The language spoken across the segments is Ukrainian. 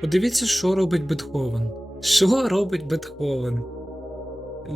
Подивіться, що робить Бетховен. Що робить Бетховен?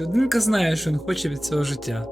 Людинка знає, що він хоче від цього життя.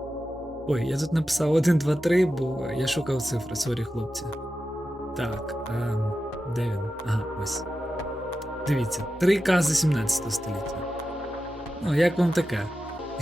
Ой, я тут написав 1, 2, 3, бо я шукав цифри, сорі, хлопці. Так, ем, де він? Ага, ось. Дивіться, 3К за 17 століття. Ну, як вам таке?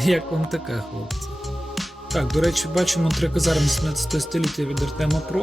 Як вам таке, хлопці? Так, до речі, бачимо три казарми 17 століття від Артема Про.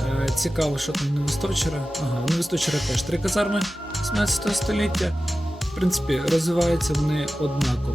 Е, цікаво, що там Невисточера. Ага, у Невисточера теж три казарми 17 століття. В принципі, розвиваються вони однаково.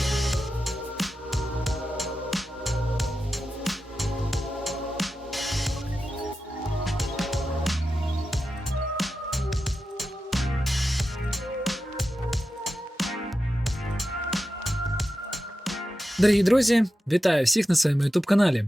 Дорогі друзі, вітаю всіх на своєму YouTube каналі.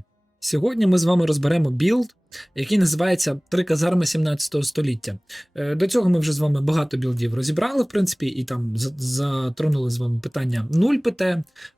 Сьогодні ми з вами розберемо білд, який називається Три казарми 17 століття. Е, До цього ми вже з вами багато білдів розібрали, в принципі, і там затронули з вами питання 0 ПТ,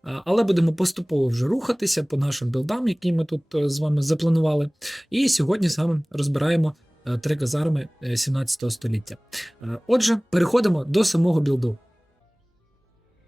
але будемо поступово вже рухатися по нашим білдам, які ми тут е, з вами запланували. І сьогодні вами розбираємо е, три казарми е, 17 століття. Е, Отже, переходимо до самого білду.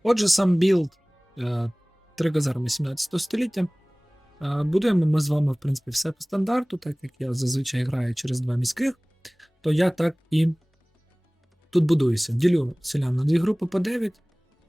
Отже, сам білд. е, Три казарми 17 століття. Е, Будуємо ми з вами, в принципі, все по стандарту, так як я зазвичай граю через два міських, то я так і тут будуюся. Ділю селян на дві групи по 9,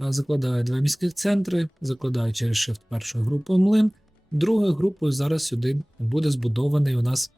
е, закладаю два міських центри, закладаю через Shift першу групу млин. Другою групою зараз сюди буде збудований у нас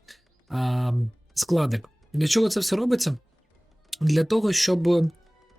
а, складик. Для чого це все робиться? Для того, щоб е,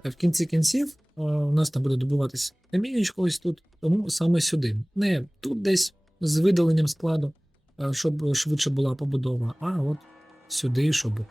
в кінці кінців е, у нас там буде добуватись камінечко ось тут, тому саме сюди. Не тут десь з видаленням складу, е, щоб швидше була побудова, а от сюди, щоб е,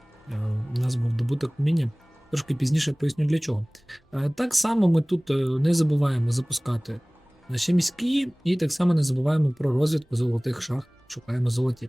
у нас був добуток каміння. Трошки пізніше поясню для чого. Е, Так само ми тут не забуваємо запускати наші міські, і так само не забуваємо про розвідку золотих шахт, шукаємо золоті.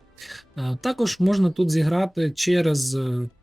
Також можна тут зіграти через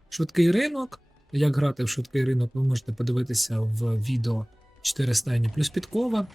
швидкий ринок. Як грати в швидкий ринок, ви можете подивитися в відео 4 стайні плюс підкова.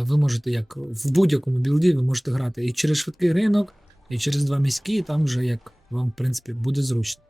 Ви можете, як в будь-якому білді, ви можете грати і через швидкий ринок, і через два міські, там вже як вам, в принципі, буде зручно.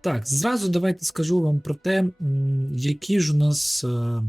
Так, зразу давайте скажу вам про те, які ж у нас е, е,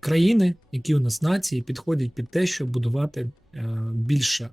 країни, які у нас нації підходять під те, щоб будувати е, більше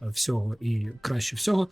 всього і краще всього,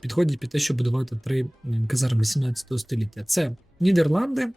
підходять під те, щоб будувати три казарми 17 століття. Це Нідерланди,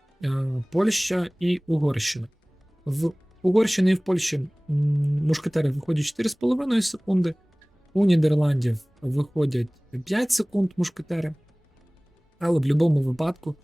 Польща і Угорщина. В Угорщині і в Польщі мушкетери виходять 4,5 секунди. У Нідерландів виходять 5 секунд мушкетери. Але в будь-якому випадку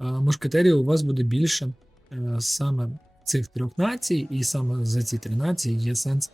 мушкетерів у вас буде більше е, саме цих трьох націй, і саме за ці три нації є сенс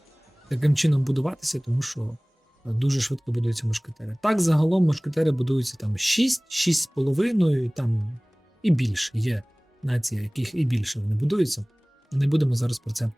таким чином будуватися, тому що дуже швидко будуються мушкетери. Так, загалом мушкетери будуються там 6, 6,5 і там і більше. Є нації, яких і більше вони будуються. Не будемо зараз про це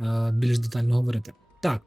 е, більш детально говорити. Так.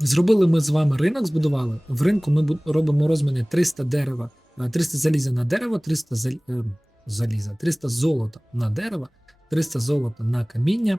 Зробили ми з вами ринок, збудували. В ринку ми робимо розміни 300 дерева, е, 300 заліза на дерево, 300 зал- е, заліза, 300 золота на дерево, 300 золота на каміння,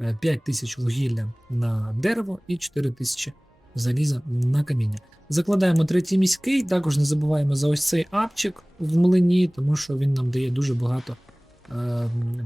е, 5000 вугілля на дерево і 4000 заліза на каміння. Закладаємо третій міський, також не забуваємо за ось цей апчик в млині, тому що він нам дає дуже багато е,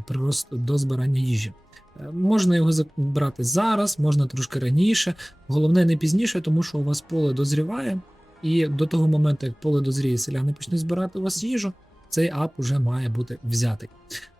прирост до збирання їжі. Е, Можна його забрати зараз, можна трошки раніше. Головне не пізніше, тому що у вас поле дозріває, і до того моменту, як поле дозріє, селяни почнуть збирати у вас їжу, цей ап уже має бути взятий.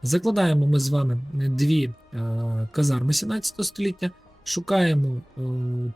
Закладаємо ми з вами дві е, казарми 17 століття, шукаємо е,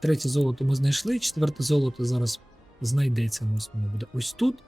третє золото ми знайшли, четверте золото зараз знайдеться. Воно буде ось тут.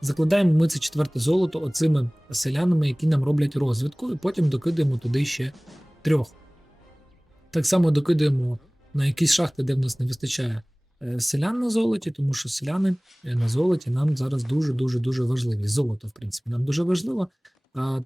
Закладаємо ми це четверте золото оцими селянами, які нам роблять розвідку, і потім докидаємо туди ще трьох. Так само докидаємо на якісь шахти, де в нас не вистачає е, селян на золоті, тому що селяни е, на золоті нам зараз дуже дуже дуже важливі. Золото, в принципі, нам дуже важливо,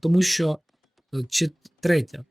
тому що е, третя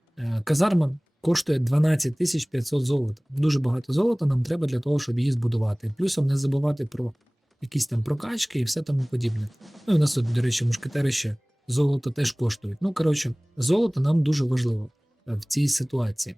казарма коштує 12 тисяч 500 золота. Дуже багато золота нам треба для того, щоб її збудувати. Плюсом не забувати про якісь там прокачки і все тому подібне. Ну і у нас тут, до речі, мушкетери ще золото теж коштують. Ну, коротше, золото нам дуже важливо е, в цій ситуації.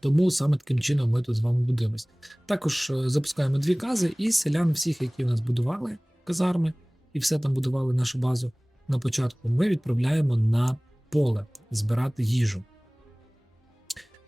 Тому саме таким чином ми тут з вами будуємось. Також е, запускаємо дві кази, і селян всіх, які у нас будували казарми, і все там будували нашу базу. на початку ми відправляємо на поле збирати їжу.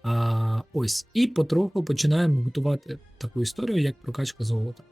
А, ось, і потроху починаємо готувати таку історію, як прокачка золота.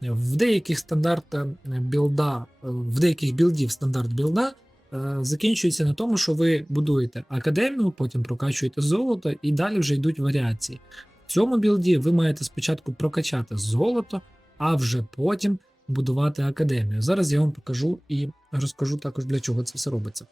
В деяких стандартах білда, е, в деяких білдів стандарт білда е, закінчується на тому, що ви будуєте академію, потім прокачуєте золото, і далі вже йдуть варіації. В цьому білді ви маєте спочатку прокачати золото, а вже потім будувати академію. Зараз я вам покажу і розкажу також, для чого це все робиться.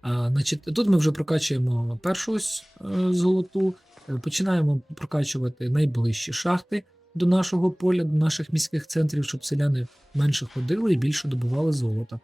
А, значить, Тут ми вже прокачуємо першу ось е, золоту, е, починаємо прокачувати найближчі шахти до нашого поля, до наших міських центрів, щоб селяни менше ходили і більше добували золота.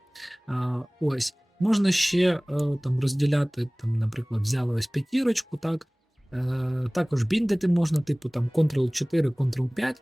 А, ось. Можна ще е, там розділяти, там, наприклад, взяли ось п'ятірочку, так. Е, також біндити можна, типу там Ctrl-4, Ctrl-5.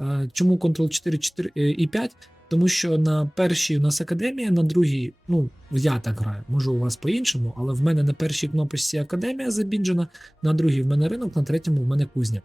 Е, чому Ctrl-4 4 е, і 5? Тому що на першій у нас академія, на другій, ну, я так граю, може у вас по-іншому, але в мене на першій кнопочці академія забінджена, на другій в мене ринок, на третьому в мене кузня.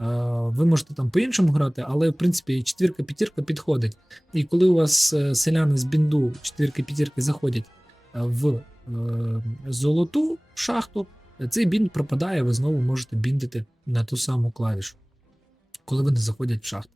Е, ви можете там по-іншому грати, але в принципі четвірка-п'ятірка підходить. І коли у вас е, селяни з бінду четвірки-п'ятірки заходять е, в е, золоту шахту, цей бінд пропадає, ви знову можете біндити на ту саму клавішу, коли вони заходять в шахту.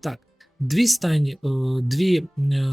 Так, дві стайні, е, дві е,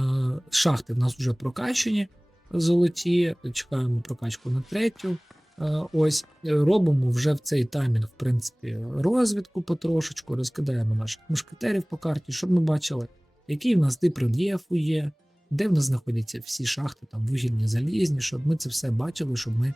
шахти в нас вже прокачені золоті. Чекаємо прокачку на третю. Е, Ось робимо вже в цей таймінг, в принципі, розвідку потрошечку, розкидаємо наших мушкетерів по карті, щоб ми бачили, який в нас тип рельєфу є, де в нас знаходяться всі шахти, там вугільні залізні, щоб ми це все бачили, щоб ми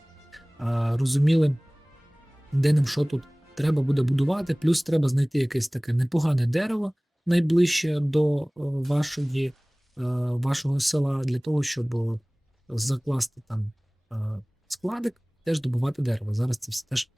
а, розуміли, де нам що тут треба буде будувати. Плюс треба знайти якесь таке непогане дерево найближче до е, вашої, е, вашого села, для того, щоб закласти там е, складик, теж добувати дерево. Зараз це все теж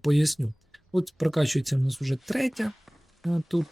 поясню. От прокачується в нас вже третя тут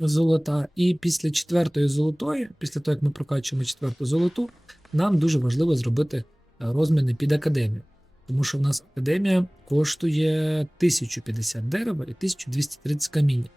золота, і після четвертої золотої, після того, як ми прокачуємо четверту золоту, нам дуже важливо зробити розміни під академію. Тому що в нас академія коштує 1050 дерева і 1230 каміння.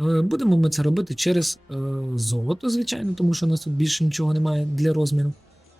Е, Будемо ми це робити через е, золото, звичайно, тому що у нас тут більше нічого немає для розміну.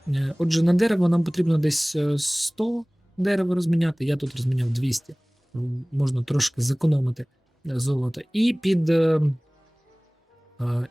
Е, Отже, на дерево нам потрібно десь е, 100 дерева розміняти. Я тут розміняв 200. Можна трошки зекономити золото. І під,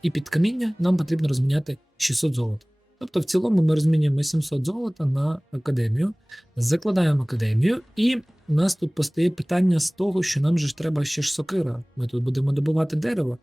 і під каміння нам потрібно розміняти 600 золота. Тобто, в цілому ми розмінюємо 700 золота на академію, закладаємо академію, і у нас тут постає питання з того, що нам же ж треба ще ж сокира. Ми тут будемо добувати дерево,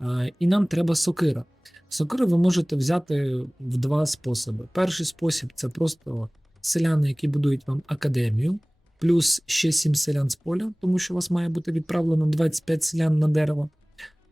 а, і нам треба сокира. Сокиру ви можете взяти в два способи. Перший спосіб це просто селяни, які будують вам академію, плюс ще 7 селян з поля, тому що у вас має бути відправлено 25 селян на дерево.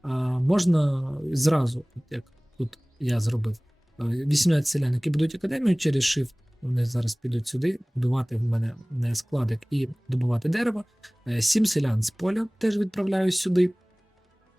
А, можна зразу, як тут я зробив. Е, 18 селян, які будуть академію через Shift, вони зараз підуть сюди, будувати в мене е, складик і добувати дерево. 7 селян з поля теж відправляю сюди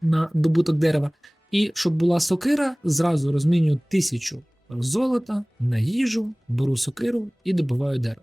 на добуток дерева. І щоб була сокира, зразу розмінюю тисячу золота на їжу, беру сокиру і добиваю дерево.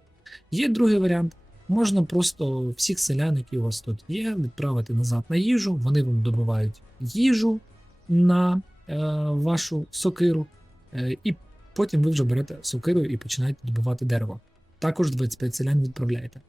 Є другий варіант. Можна просто всіх селян, які у вас тут є, відправити назад на їжу. Вони вам добивають їжу на е, вашу сокиру. Е, І потім ви вже берете сокиру і починаєте добувати дерево. Також 25 селян відправляєте.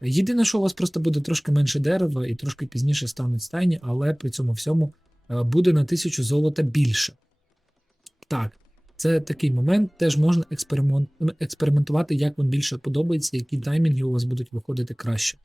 Єдине, що у вас просто буде трошки менше дерева і трошки пізніше стануть стайні, але при цьому всьому е, буде на 1000 золота більше. Так, це такий момент, теж можна експеримент, експериментувати, як вам більше подобається, які таймінги у вас будуть виходити краще.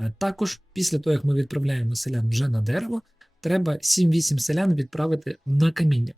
Е, Також, після того, як ми відправляємо селян вже на дерево, треба 7-8 селян відправити на каміння.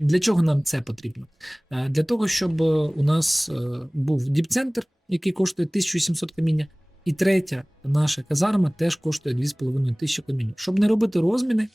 Для чого нам це потрібно? Е, Для того, щоб е, у нас е, був діпцентр, який коштує 1700 каміння, і третя наша казарма теж коштує 2500 каміння. Щоб не робити розміни,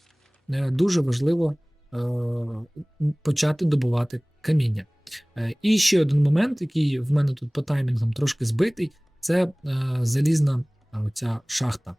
дуже важливо почати добувати каміння. І ще один момент, який в мене тут по таймінгам трошки збитий, це залізна оця шахта.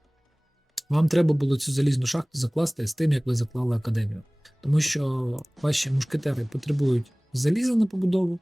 Вам треба було цю залізну шахту закласти з тим, як ви заклали академію. Тому що ваші мушкетери потребують заліза на побудову,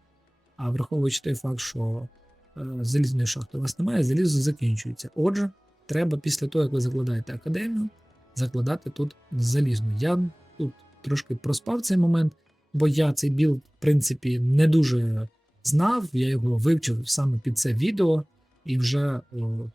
а враховуючи той факт, що е, залізної шахти у вас немає, залізо закінчується. Отже, треба після того, як ви закладаєте академію, закладати тут залізну. Я тут трошки проспав цей момент, бо я цей білд, в принципі, не дуже знав, я його вивчив саме під це відео і вже о,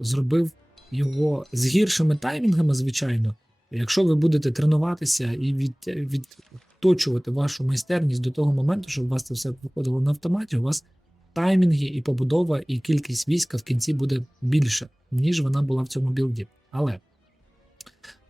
зробив його з гіршими таймінгами, звичайно. Якщо ви будете тренуватися і від, відточувати вашу майстерність до того моменту, щоб у вас це все виходило на автоматі, у вас таймінги і побудова, і кількість війська в кінці буде більше, ніж вона була в цьому білді. Але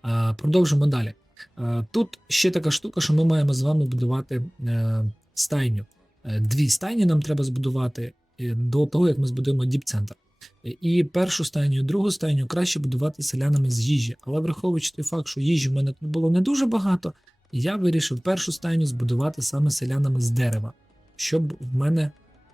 а, продовжимо далі. А, тут ще така штука, що ми маємо з вами будувати е, стайню. Е, Дві стайні нам треба збудувати е, до того, як ми збудуємо діп-центр. І першу стайню, і другу стайню краще будувати селянами з їжі. Але враховуючи той факт, що їжі в мене тут було не дуже багато, я вирішив першу стайню збудувати саме селянами з дерева, щоб в мене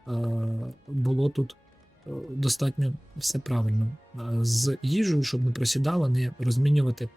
е, було тут е, достатньо все правильно. Е, з їжею, щоб не просідало, не розмінювати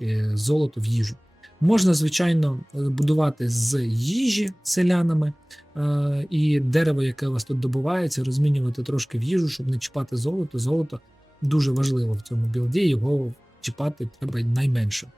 е, золото в їжу. Можна, звичайно, е, будувати з їжі селянами, е, і дерево, яке у вас тут добувається, розмінювати трошки в їжу, щоб не чіпати золото. Золото дуже важливо в цьому білді, його чіпати треба найменше.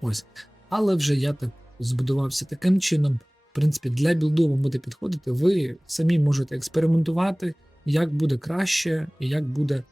Ось. Але вже я так збудувався таким чином. В принципі, для білду вам буде підходити, ви самі можете експериментувати, як буде краще і як буде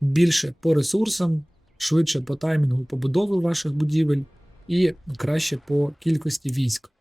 більше по ресурсам, швидше по таймінгу побудови ваших будівель і краще по кількості військ.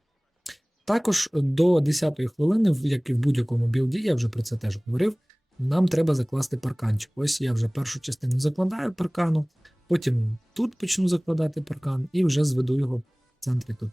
Також до 10-ї хвилини, як і в будь-якому білді, я вже про це теж говорив, нам треба закласти парканчик. Ось я вже першу частину закладаю паркану, потім тут почну закладати паркан і вже зведу його в центрі тут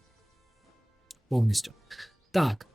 повністю. Так,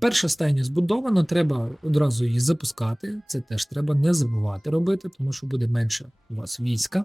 перша стайня збудована, треба одразу її запускати. Це теж треба не забувати робити, тому що буде менше у вас війська.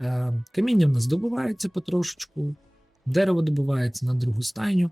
Е, Каміння в нас добувається потрошечку, дерево добувається на другу стайню.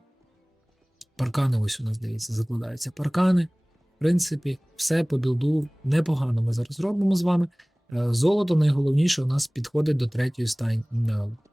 Паркани, ось у нас дивіться, закладаються паркани. В принципі, все по білду непогано ми зараз робимо з вами. Е, Золото найголовніше у нас підходить до третьої стайні,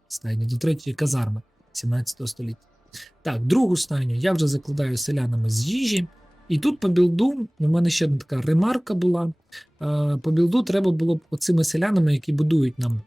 стайні до третьої казарми 17 століття. Так, другу стайню я вже закладаю селянами з їжі. І тут по білду, у мене ще одна така ремарка була. Е, По білду треба було б оцими селянами, які будують нам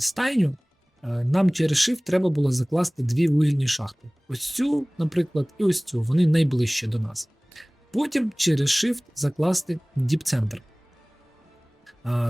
стайню, е, нам через shift треба було закласти дві вугільні шахти. Ось цю, наприклад, і ось цю. Вони найближче до нас. Потім через shift закласти діп-центр.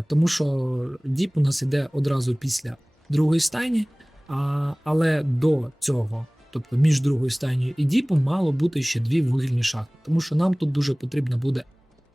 Тому що діп у нас іде одразу після другої стайні, а, але до цього, тобто між другою стайнею і діпом, мало бути ще дві вугільні шахти. Тому що нам тут дуже потрібна буде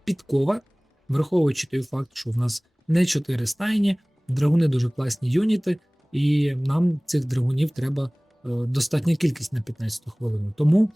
підкова, враховуючи той факт, що в нас не чотири стайні, драгуни дуже класні юніти, і нам цих драгунів треба е, достатня кількість на 15 хвилину. Тому е,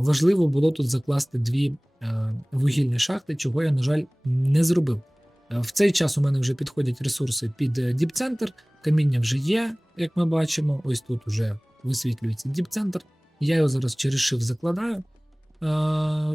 важливо було тут закласти дві е, вугільні шахти, чого я, на жаль, не зробив. В цей час у мене вже підходять ресурси під діп-центр, каміння вже є, як ми бачимо. Ось тут вже висвітлюється діп-центр. Я його зараз через шиф закладаю, е,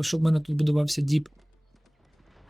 щоб в мене тут будувався діп.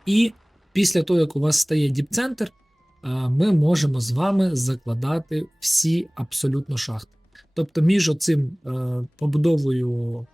І після того, як у вас стає діп-центр, ми можемо з вами закладати всі абсолютно шахти. Тобто, між оцим е, побудовою,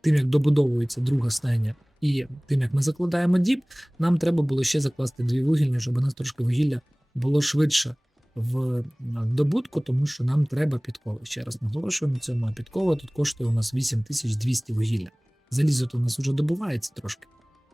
тим, як добудовується друга стайня, і тим, як ми закладаємо діп, нам треба було ще закласти дві вугільні, щоб у нас трошки вугілля було швидше в добутку, тому що нам треба підкова. Ще раз наголошую на цьому, підкова тут коштує у нас 8200 вугілля. Залізо то у нас вже добувається трошки,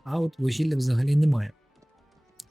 а от вугілля взагалі немає.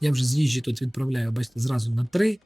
Я вже з їжі тут відправляю, бачите, зразу на три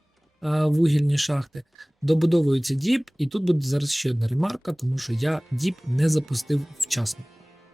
вугільні шахти. Добудовується діп, і тут буде зараз ще одна ремарка, тому що я діп не запустив вчасно.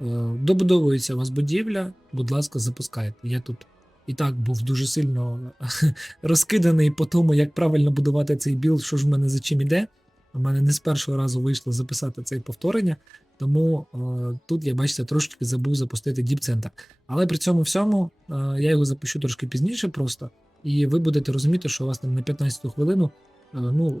Е, Добудовується у вас будівля, будь ласка, запускайте. Я тут і так був дуже сильно розкиданий по тому, як правильно будувати цей білд, що ж в мене за чим іде. У мене не з першого разу вийшло записати це повторення, тому е, тут я, бачите, трошки забув запустити діп-центр. Але при цьому всьому е, я його запущу трошки пізніше просто, і ви будете розуміти, що у вас там на 15 хвилину е, ну,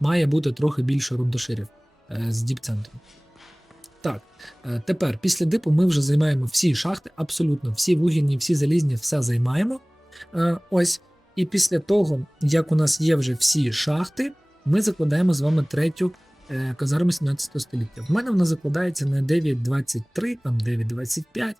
має бути трохи більше рундоширів з діп-центром. Так, е, тепер після дипу ми вже займаємо всі шахти, абсолютно всі вугільні, всі залізні, все займаємо. Е, Ось. І після того, як у нас є вже всі шахти, ми закладаємо з вами третю е, казарму 17 століття. В мене вона закладається на 9.23, там 9.25.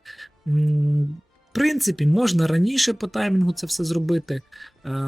В принципі, можна раніше по таймінгу це все зробити,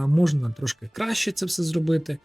можна трошки краще це все зробити.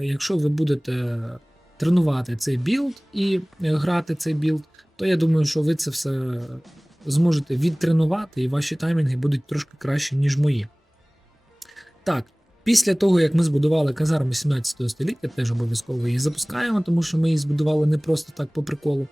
Якщо ви будете тренувати цей білд і е, грати цей білд, то я думаю, що ви це все зможете відтренувати, і ваші таймінги будуть трошки краще, ніж мої. Так, після того, як ми збудували казарму 17 століття, теж обов'язково її запускаємо, тому що ми її збудували не просто так по приколу.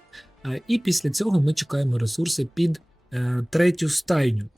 І після цього ми чекаємо ресурси під е, третю стайню.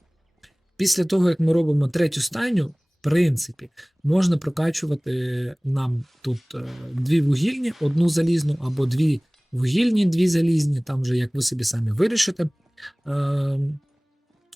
Після того, як ми робимо третю стайню, принципі, можна прокачувати нам тут е, дві вугільні, одну залізну або дві вугільні, дві залізні, там вже як ви собі самі вирішите. Е,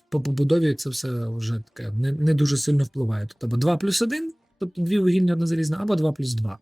по побудові це все вже таке не, не дуже сильно впливає. Тут або 2 плюс 1, тобто дві вугільні, одна залізна, або 2 плюс 2.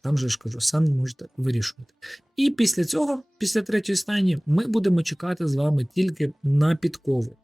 Там же ж кажу, самі можете вирішувати. І після цього, після третьої стайні, ми будемо чекати з вами тільки на підкову.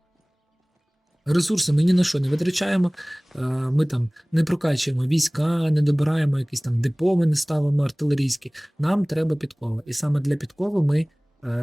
Ресурси ми ні на що не витрачаємо. е, Ми там не прокачуємо війська, не добираємо якісь там депо, ми не ставимо артилерійські. Нам треба підкова. І саме для підкови ми е,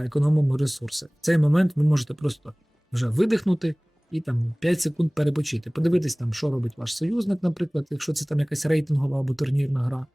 економимо ресурси. В цей момент ви можете просто вже видихнути і там 5 секунд перепочити. Подивитись, там, що робить ваш союзник, наприклад, якщо це там якась рейтингова або турнірна гра,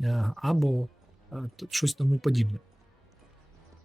е, або щось тому подібне.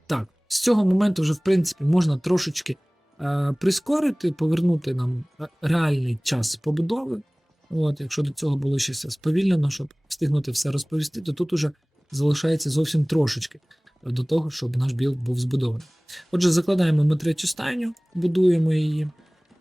Так, з цього моменту вже, в принципі, можна трошечки прискорити, повернути нам е, реальний час побудови. От, якщо до цього було ще все сповільнено, щоб встигнути все розповісти, то тут уже залишається зовсім трошечки до того, щоб наш білд був збудований. Отже, закладаємо ми третю стайню, будуємо її.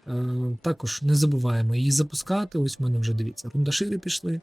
Е, також не забуваємо її запускати. Ось в мене вже дивіться, рундашири пішли.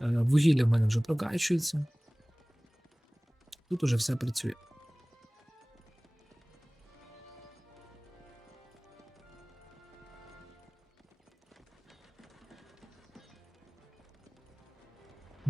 Е, вугілля в мене вже прокачується. Тут уже все працює.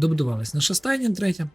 Добудувалась наша стайня третя.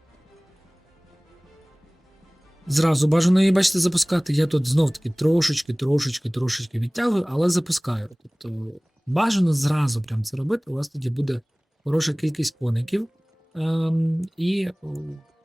Зразу бажано її, бачите, запускати. Я тут знов таки трошечки, трошечки, трошечки відтягую, але запускаю. Тобто бажано зразу прям це робити. У вас тоді буде хороша кількість коників, ем, і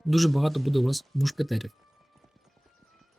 дуже багато буде у вас мушкетерів.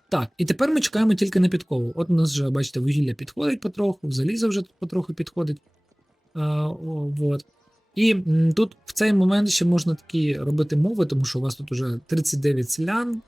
Так, і тепер ми чекаємо тільки на підкову. От у нас вже, бачите, вугілля підходить потроху, залізо вже потроху підходить. Е, о, вот. І тут в цей момент ще можна такі робити мови, тому що у вас тут уже 39 селян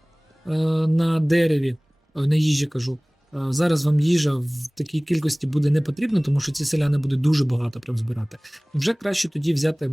е, на дереві, е, на їжі кажу. Е, Зараз вам їжа в такій кількості буде не потрібна, тому що ці селяни будуть дуже багато прям збирати. Вже краще тоді взяти, е,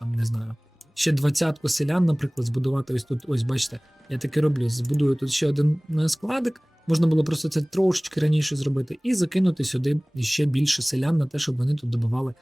там не знаю, ще двадцятку селян, наприклад, збудувати ось тут. Ось бачите, я таки роблю. Збудую тут ще один складик. Можна було просто це трошечки раніше зробити, і закинути сюди ще більше селян на те, щоб вони тут добивали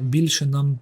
більше нам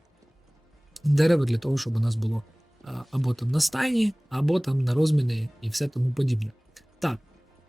дерева для того, щоб у нас було е, або там на стайні, або там на розміни і все тому подібне. Так,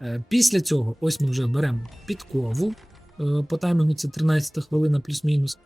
е, після цього ось ми вже беремо підкову. Е, по таймінгу це 13 хвилина плюс-мінус.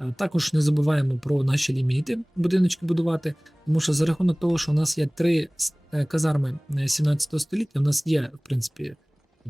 Е, Також не забуваємо про наші ліміти будиночки будувати, тому що за рахунок того, що у нас є три е, казарми е, 17 століття, у нас є, в принципі,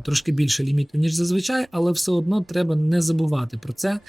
трошки більше ліміту, ніж зазвичай, але все одно треба не забувати про це, е,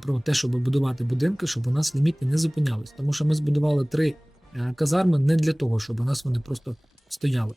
про те, щоб будувати будинки, щоб у нас ліміти не зупинялись. Тому що ми збудували три е, казарми не для того, щоб у нас вони просто стояли.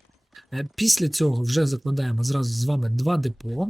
Е, Після цього вже закладаємо зразу з вами два депо.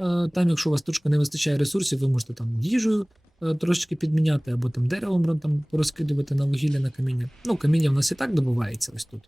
Е, Там, якщо у вас трошки не вистачає ресурсів, ви можете там їжею е, трошечки підміняти, або там деревом там розкидувати на вугілля на каміння. Ну, каміння в нас і так добувається ось тут.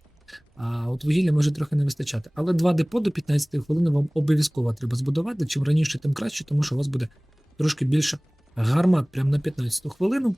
А от вугілля може трохи не вистачати. Але два депо до 15 хвилини вам обов'язково треба збудувати. Чим раніше, тим краще, тому що у вас буде трошки більше гармат прямо на 15 хвилину.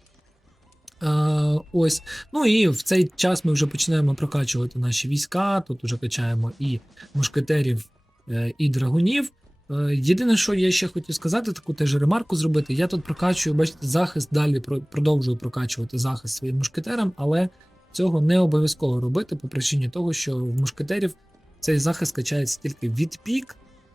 А, ось. Ну і в цей час ми вже починаємо прокачувати наші війська. Тут вже качаємо і мушкетерів, е, і драгунів. Е, Єдине, що я ще хотів сказати, таку теж ремарку зробити. Я тут прокачую, бачите, захист, далі про- продовжую прокачувати захист своїм мушкетерам, але цього не обов'язково робити по причині того, що в мушкетерів цей захист качається тільки від пік,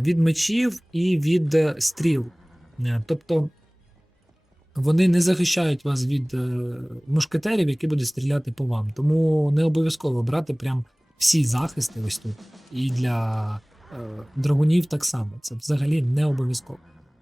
від мечів і від е, стріл. Тобто вони не захищають вас від е, мушкетерів, які будуть стріляти по вам. Тому не обов'язково брати прям всі захисти ось тут. І для е, драгунів так само. Це взагалі не обов'язково.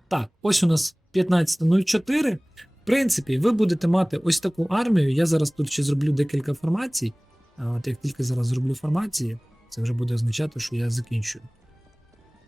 Так, ось у нас 15.04. В принципі, ви будете мати ось таку армію. Я зараз тут ще зроблю декілька формацій. От як тільки зараз зроблю формації, це вже буде означати, що я закінчую.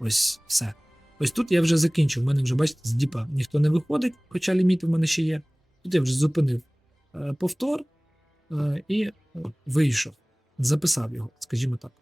Ось все. Ось тут я вже закінчив. У мене вже, бачите, з діпа ніхто не виходить, хоча ліміти в мене ще є. Тут я вже зупинив е, повтор е, і е, вийшов. записав його, скажімо так.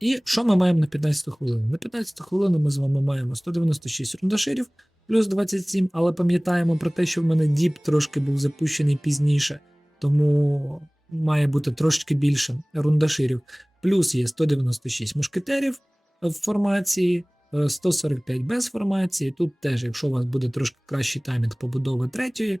І що ми маємо на 15 хвилину? На 15 хвилину ми з вами маємо 196 рундаширів плюс 27, але пам'ятаємо про те, що в мене діп трошки був запущений пізніше, тому має бути трошки більше рундаширів. Плюс є 196 мушкетерів в формації, 145 без формації. Тут теж, якщо у вас буде трошки кращий таймінг побудови третьої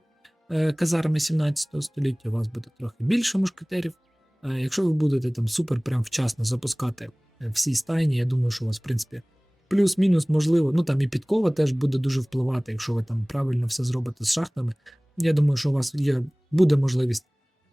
е, казарми 17 століття, у вас буде трохи більше мушкетерів. Е, Якщо ви будете там супер прям вчасно запускати е, всі стайні, я думаю, що у вас, в принципі, плюс-мінус можливо. Ну там і підкова теж буде дуже впливати, якщо ви там правильно все зробите з шахтами. Я думаю, що у вас є, буде можливість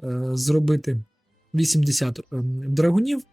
е, зробити 80 е, драгунів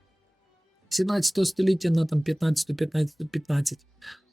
17 століття на там 15, 15, 15.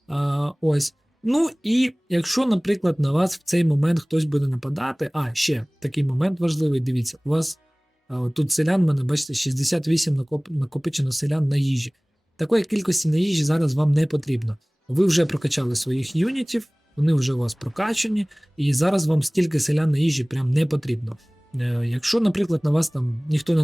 А, ось. Ну і якщо, наприклад, на вас в цей момент хтось буде нападати, а ще такий момент важливий, дивіться, у вас а, тут селян, мене, бачите, 68 накоп, накопичено селян на їжі. Такої кількості на їжі зараз вам не потрібно. Ви вже прокачали своїх юнітів, вони вже у вас прокачані, і зараз вам стільки селян на їжі прям не потрібно. Е, Якщо, наприклад, на вас там ніхто не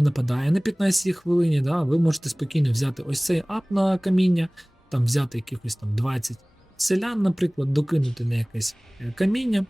нападає на 15 хвилині, да, ви можете спокійно взяти ось цей ап на каміння, там взяти якихось там 20 селян, наприклад, докинути на якесь е, каміння,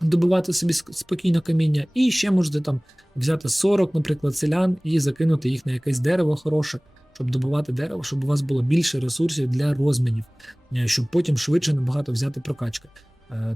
добивати собі спокійно каміння, і ще можете там взяти 40, наприклад, селян і закинути їх на якесь дерево хороше, щоб добувати дерево, щоб у вас було більше ресурсів для розмінів, е, щоб потім швидше набагато взяти прокачки.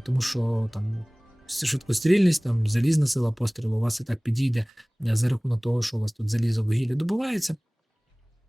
Тому що там швидкострільність, там залізна сила пострілу у вас і так підійде е, за рахунок того, що у вас тут залізо вугілля добувається.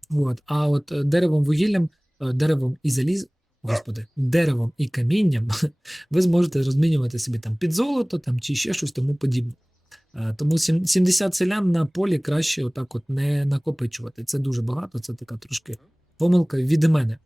От. А от е, деревом вугіллям, е, деревом і заліз, господи, деревом і камінням ви зможете розмінювати собі там під золото там, чи ще щось тому подібне. Тому сім- 70 селян на полі краще отак от не накопичувати. Це дуже багато, це така трошки помилка від мене.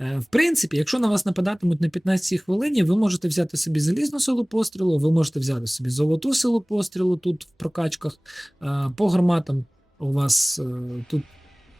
Е, В принципі, якщо на вас нападатимуть на 15 хвилині, ви можете взяти собі залізну силу пострілу, ви можете взяти собі золоту силу пострілу тут в прокачках. Е, По гарматам у вас е, тут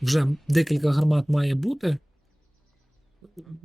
вже декілька гармат має бути.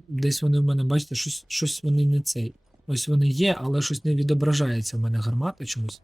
Десь вони в мене, бачите, щось, щось вони не цей. Ось вони є, але щось не відображається в мене гармати чомусь.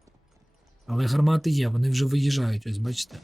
Але гармати є, вони вже виїжджають, ось бачите.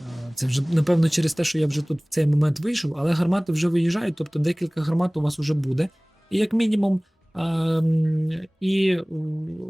Е, Це вже, напевно, через те, що я вже тут в цей момент вийшов, але гармати вже виїжджають, тобто декілька гармат у вас вже буде. І як мінімум, ем, і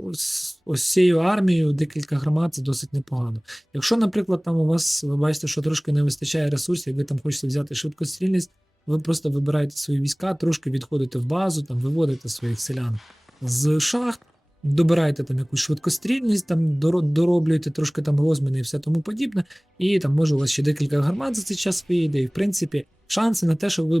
ось, ось цією армією декілька гармат це досить непогано. Якщо, наприклад, там у вас ви бачите, що трошки не вистачає ресурсів, ви там хочете взяти швидкострільність, ви просто вибираєте свої війська, трошки відходите в базу, там виводите своїх селян з шахт, добираєте там якусь швидкострільність, там дороблюєте трошки там розміни і все тому подібне. І там може у вас ще декілька гармат за цей час вийде. І в принципі, шанси на те, що ви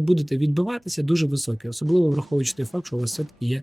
будете відбиватися, дуже високі, особливо враховуючи той факт, що у вас все-таки є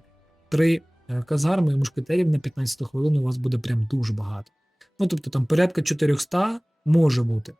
три е, казарми і мушкетерів на 15 хвилину, у вас буде прям дуже багато. Ну тобто там порядка 400 може бути.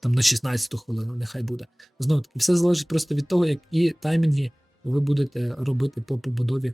Там на 16 хвилину, нехай буде. Знову таки, все залежить просто від того, які таймінги ви будете робити по побудові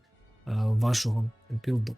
вашого білду.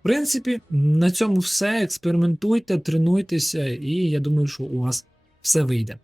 В принципі, на цьому все. Експериментуйте, тренуйтеся, і я думаю, що у вас все вийде.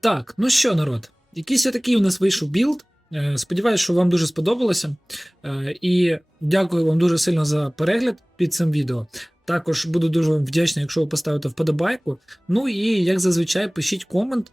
Так, ну що, народ, якийсь такий у нас вийшов білд. Е, Сподіваюсь, що вам дуже сподобалося. Е, І дякую вам дуже сильно за перегляд під цим відео. Також буду дуже вам вдячний, якщо ви поставите вподобайку. Ну і як зазвичай, пишіть комент е,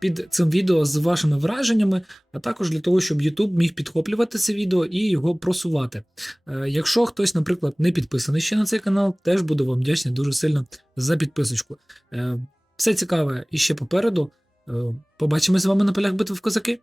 під цим відео з вашими враженнями, а також для того, щоб YouTube міг підхоплювати це відео і його просувати. Е, Якщо хтось, наприклад, не підписаний ще на цей канал, теж буду вам вдячний дуже сильно за підписочку. Е, Все цікаве і ще попереду. Е, Побачимось з вами на полях битви в козаки.